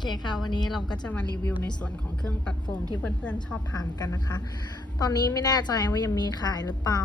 เคค่ะ วันนี้เราก็จะมารีวิวในส่วนของเครื่องตัดโฟมที่เพื่อนๆชอบถามกันนะคะ ตอนนี้ไม่แน่ใจว่ายังมีขายหรือเปล่า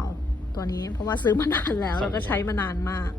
ตัวนี้ เพราะว่าซื้อมานานแล้วแล้วก็ใช้มานานมาก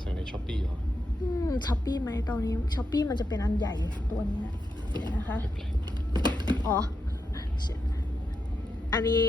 สั่งในช้อปปี้เหรออืมช้อปปี้ไหมตอนนี้ช้อปปี้มันจะเป็นอันใหญ่ตัวนี้นะเดี๋ยวนะคะไม่แปลกอ๋อ อันนี้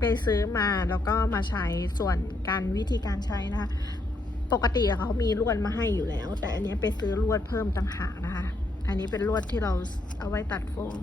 ไปซื้อมาแล้วก็มาใช้ส่วนการวิธีการใช้นะคะ ปกติอะเขามีลวดมาให้อยู่แล้ว แต่อันเนี้ยไปซื้อลวดเพิ่มต่างหากนะคะ อันนี้เป็นลวดที่เราเอาไว้ตัดโฟม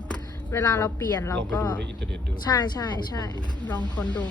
เวลาเราเปลี่ยนเราลองไปก็ดูในอินเทอร์เน็ตดูใช่ใช่ใช่ลองคนดู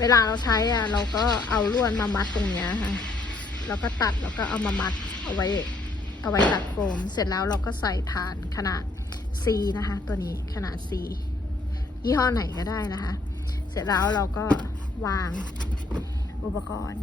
เวลาเราใช้อะเราก็เอาลวดมามัดตรงเนี้ยค่ะแล้วก็ตัดแล้วก็เอามามัดเอาไว้เอาไว้ตัดโฟม เสร็จแล้วเราก็ใส่ฐานขนาด C นะคะ ตัวนี้ขนาด C ยี่ห้อไหนก็ได้นะคะ เสร็จแล้วเราก็วางอุปกรณ์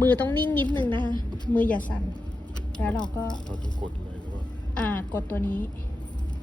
มือต้องนิ่งนิดนึงนะคะ มืออย่าสั่น แล้วเราก็เราต้องกดเลยหรือว่าอ่า กดตัวนี้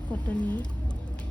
กดตัวนี้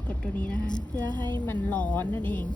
กดตัวนี้นะคะ เพื่อให้มันร้อนนั่นเอง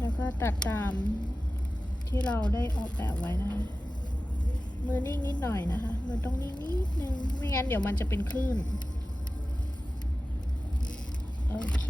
แล้วก็ตัดตามที่เราได้ออกแบบไว้นะคะ มือนิ่งนิดหน่อยนะคะ มือต้องนิ่งนิดนึง ไม่งั้นเดี๋ยวมันจะเป็นคลื่น โอเค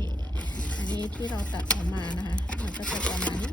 อันนี้ที่เราตัดออกมานะคะ มันก็จะประมาณนี้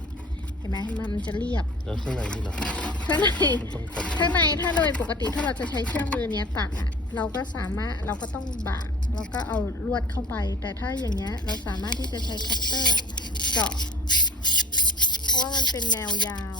เห็นไหมมันจะเรียบ แล้วข้างในนี่ล่ะข้างในมันต้องตัดข้างในถ้าโดยปกติถ้าเราจะใช้เครื่องมือเนี้ยตัดอะเราก็สามารถเราก็ต้องบากแล้วก็เอาลวดเข้าไป แต่ถ้าอย่างเงี้ยเราสามารถที่จะใช้คัตเตอร์เจาะเพราะว่ามันเป็นแนวยาว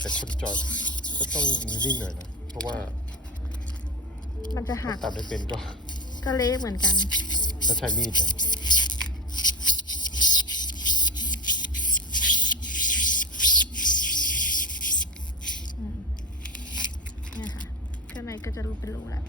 แต่คนจอดก็ต้องมือนิ่งหน่อยนะ เพราะว่ามันจะถ้าหักตัดไม่เป็นก็ก็เละเหมือนกัน ถ้าใช้มีดนะ ค่ะข้างในก็จะรูเป็นรูแล้ว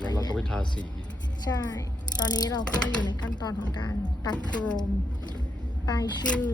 แล้วเราก็ไปทาสี ใช่ ตอนนี้เราก็อยู่ในขั้นตอนของการตัดโครมป้ายชื่อ